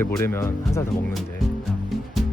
내일 모레면 한 살 더 먹는데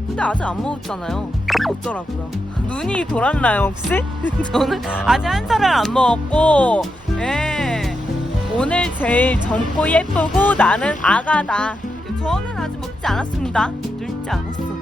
근데 아직 안 먹었잖아요. 어쩌라고요? 눈이 돌았나요 혹시? 저는 아. 아직 한 살을 안 먹었고, 예. 오늘 제일 젊고 예쁘고 나는 아가다. 저는 아직 먹지 않았습니다. 늙지 않았어.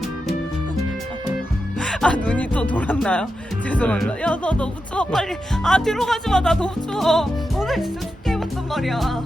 아 눈이 또 돌았나요? 죄송합니다. 네. 야 너 너무 추워 빨리. 아 뒤로 가지 마. 나 너무 추워. 오늘 진짜 춥게 입었단 말이야.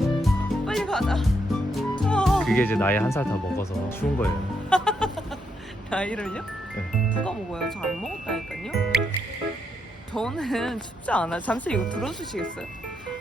빨리 가자. 그게 이제 나이 한살더 먹어서 추운 거예요 나이를요? 네. 누가 먹어요? 저 안 먹었다니까요. 저는 춥지 않아요. 잠시 이거 들어주시겠어요?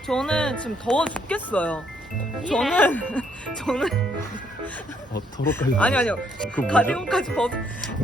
저는 지금 더워 죽겠어요. 저는 저는 어 토로까지 아니 아니요 그 뭐죠? 가디건까지 벗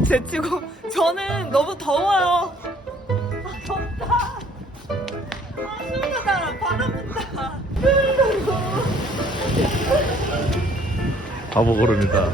제치고 저는 너무 더워요. 아 덥다. 아 시원하다. 바람 분다. 바보 걸음이다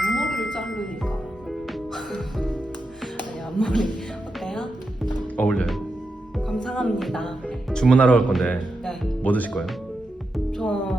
앞머리를 자르니까. 아니 앞머리 어때요? 어울려요 감사합니다. 주문하러 갈 건데 네. 뭐 드실 거예요? 저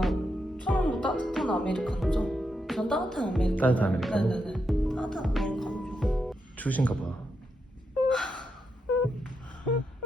처음 뭐 따뜻한 아메리카노죠? 전 따뜻한 아메리카노. 따뜻한 아메리카노? 네네네. 따뜻한 아메리카노죠. 추우신가 봐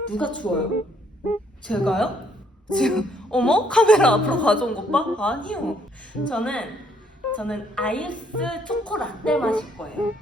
누가 추워요? 제가요? 지금 어머 카메라 앞으로 가져온 것 봐? 아니요. 저는 저는 아이스 초코 라떼 마실 거예요.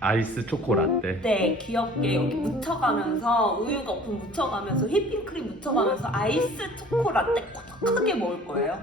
아이스 초코 라떼 네, 귀엽게 여기 묻혀가면서 우유 거품 묻혀가면서 휘핑크림 묻혀가면서 아이스 초코 라떼 꾸덕하게 먹을 거예요.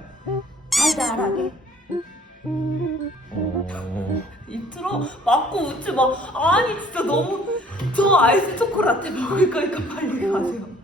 달달하게. 어... 입틀어 맞고 웃지 마. 아니 진짜 너무 저 아이스 초코 라떼 먹을 거니까 빨리 가세요.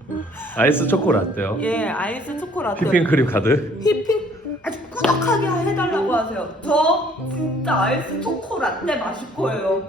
아이스 초코 라떼요 예, 아이스 초코 라떼. 휘핑크림 가득 휘핑 아주 꾸덕하게 해달라고 하세요. 저 진짜 아이스 초코 라떼 마실 거예요.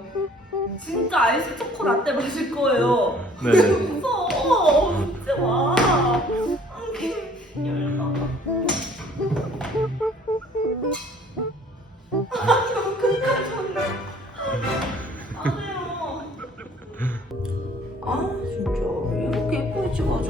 진짜 아이스 초코 라떼 마실 거예요. 네네 무서워. 웃지 마.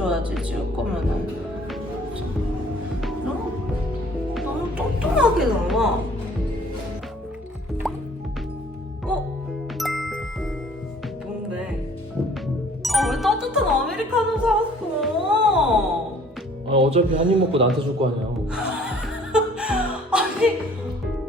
찍어줘야지, 찍을 거면은. 너무, 너무 뚱뚱하게 나와. 어? 뭔데? 아, 왜 따뜻한 아메리카노 사왔어? 아, 어차피 한 입 먹고 나한테 줄 거 아니야 아니,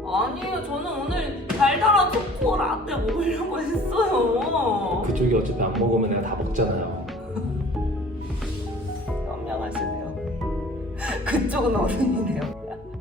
아니에요. 저는 오늘 달달한 초코 라떼 먹으려고 했어요. 그쪽이 어차피 안 먹으면 내가 다 먹잖아요. 그쪽은 어른이네요.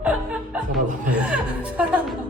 살아남아야지 살아남아.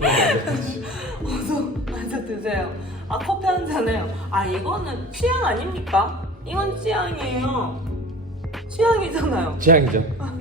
살아남아야지 어서 마저 드세요. 아 커피 한 잔해요. 아 이거는 취향 아닙니까? 이건 취향이에요. 취향이잖아요. 취향이죠 아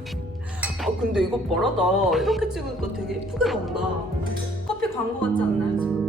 근데 이거 나 이렇게 찍으니까 되게 예쁘게 나온다. 커피 광고 같지 않나요 지금?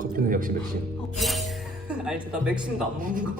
커피는 역시 맥심 어, 알지 나 맥심도 안 먹는 거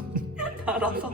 알아서.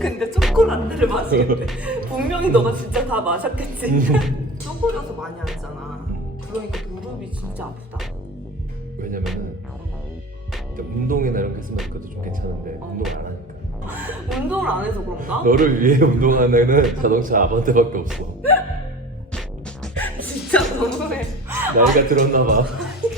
근데 초코라떼를 마시겠대. 분명히 너가 진짜 다 마셨겠지. 쪼그려서 많이 하잖아. 그러니까 무릎이 진짜 아프다. 왜냐면은 근데 운동이나 이런 거 했으면 그것도 좀 괜찮은데 운동을 안 하니까 운동을 안 해서 그런가? 너를 위해 운동하는 자동차 아반떼밖에 없어 진짜 너무해. 나이가 들었나 봐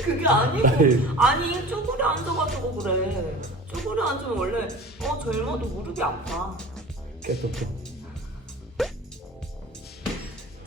그게 아니고 나이 아니 쪼그려 앉아가지고 그래. 쪼그려 앉으면 원래 어 젊어도 무릎이 아파.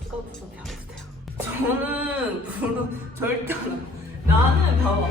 누가 무슨 배아프대요? 저는 무릎 절대 안. 나는 봐봐.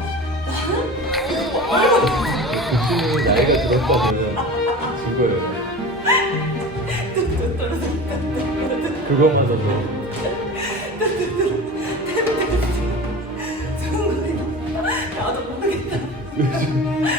느낌이 나이가 들었다면 죽어요 그것마저도 나도 모르겠다.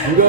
누가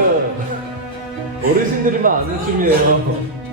어르신들만 아는 춤이에요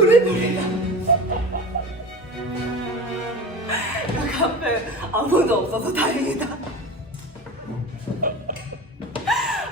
그래 그래. 여기 앞에 아무도 없어서 다행이다.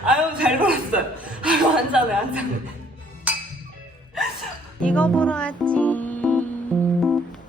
아유 잘 놀았어요. 아유 한 잔해 한 잔해. 이거 보러 왔지.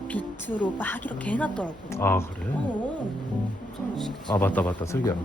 비트로 막 이렇게 해놨더라고. 아 그래? 어, 엄청 멋있겠지. 아 맞다 맞다 슬기야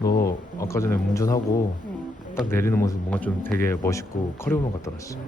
너 아까 전에 운전하고 응. 딱 내리는 모습 뭔가 좀 되게 멋있고 커리어만 같더라 진짜.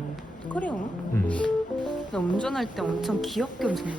그래요? 음. 나 운전할 때 엄청 귀엽게 운전해.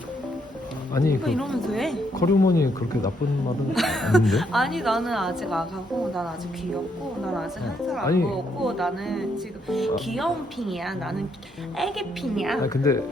아니 오빠 그 이러면서 해? 커리어머니 그렇게 나쁜 말은 아닌데? 아니 나는 아직 아가고 난 아직 귀엽고 난 아직 한 살 아니. 안 먹었고 나는 지금 귀여운 핑이야 나는 애기 핑이야 아 근데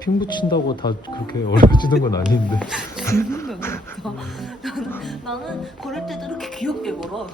핑 붙인다고 다 그렇게 어려지는 건 아닌데. 죽는 거 같아 나는, 나는 걸을 때도 이렇게 귀엽게 걸어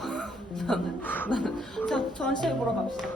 나는 나는 자 전시회 보러 갑시다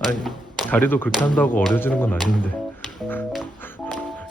아니 다리도 그렇게 한다고 어려지는 건 아닌데.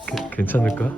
게- 괜찮을까?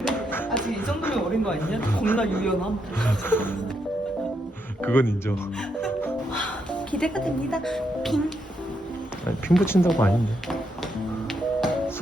아직 이 정도면 어린 거 아니냐? 겁나 유연함 그건 인정. 기대가 됩니다 핑 아니, 핑 붙인다고 아닌데.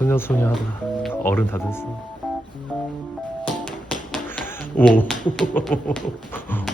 소녀 소녀 하다 어른 다 됐어. 오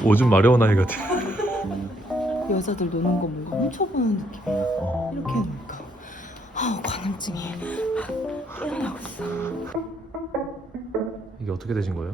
오줌 마려운 아이 같아. 여자들 노는 거 뭔가 훔쳐보는 느낌이야 어. 이렇게 해놓으니까 아 관음증이 깨어나고 있어 이게 어떻게 되신 거예요?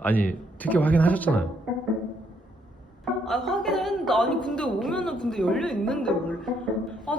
아니 티켓 확인하셨잖아요.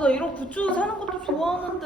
나 이런 굿즈 사는 것도 좋아하는데.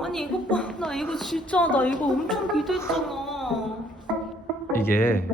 아니 이거 봐 나 이거 진짜 나 이거 엄청 기대했잖아. 이게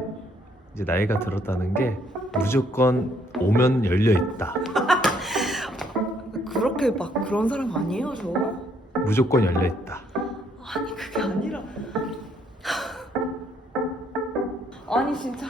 이제 나이가 들었다는 게 무조건 오면 열려 있다. 그렇게 막 그런 사람 아니에요 저? 무조건 열려 있다. 아니 그게 아니라. 아니 진짜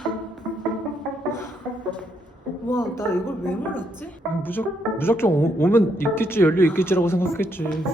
와 나 이걸 왜 몰랐지? 무적 무작정 오, 오면 있겠지 열려 있겠지라고 생각했지.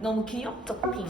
너무 귀엽죠 핑?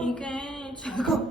이게 제가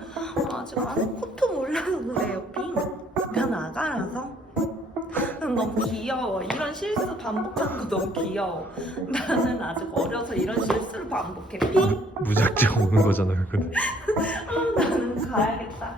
아직 아무것도 몰라서 그래요 핑난 아가라서? 너무 귀여워. 이런 실수 반복하는 거 너무 귀여워. 나는 아직 어려서 이런 실수를 반복해 핑? 무작정 오는 거잖아 그거는. 나는 가야겠다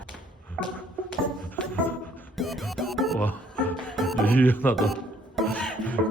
유연하다.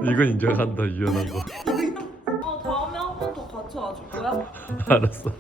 이건 인정한다 유연한 거. 아 다음에 한 번 더 같이 와줄 거야? 알았어.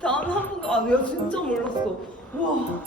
다음에 한 번 더 아 내가 진짜 몰랐어 와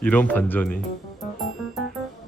이런 반전이.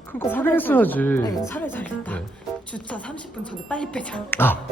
그거 확인했어야지. 네, 차를 잘 됐다 네. 주차 30분 전에 빨리 빼자 아.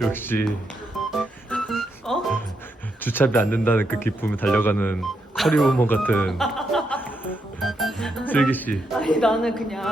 역시 어? 주차비 안 된다는 그 기쁨에 달려가는 커리어우먼 같은 슬기 씨. 아니 나는 그냥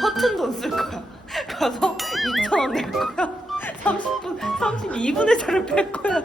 허튼 돈 쓸 거야. 가서 2천 원 낼 거야. 30분, 32분의 차를 뺄 거야.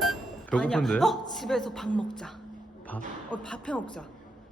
배고픈데? 아니야. 어 집에서 밥 먹자. 밥? 어 밥해 먹자.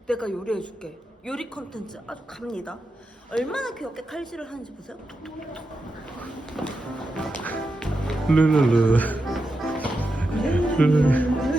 내가 요리해 줄게. 요리 컨텐츠 아주 갑니다. 얼마나 귀엽게 칼질을 하는지 보세요. 르르르. 르르르.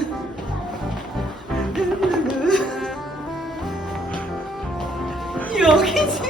여기지.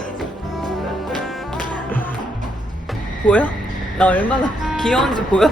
보여? 나 얼마나 귀여운지 보여?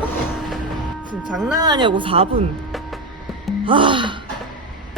지금 장난하냐고 4분. 아,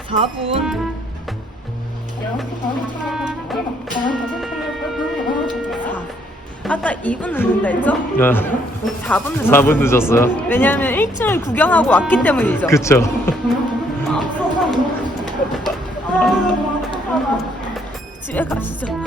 4분. 아까 2분 늦는다 했죠? 야, 4분 늦었어. 4분 늦었어요. 왜냐면 1층을 구경하고 왔기 때문이죠. 그쵸? 집에 가시죠. 뭐야?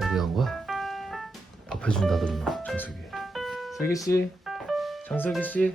어디 간 거야? 밥 해준다더니 정석이. 슬기 씨, 정석이 씨.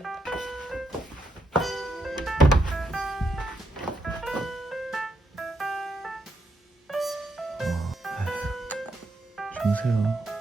어, 에휴, 주무세요.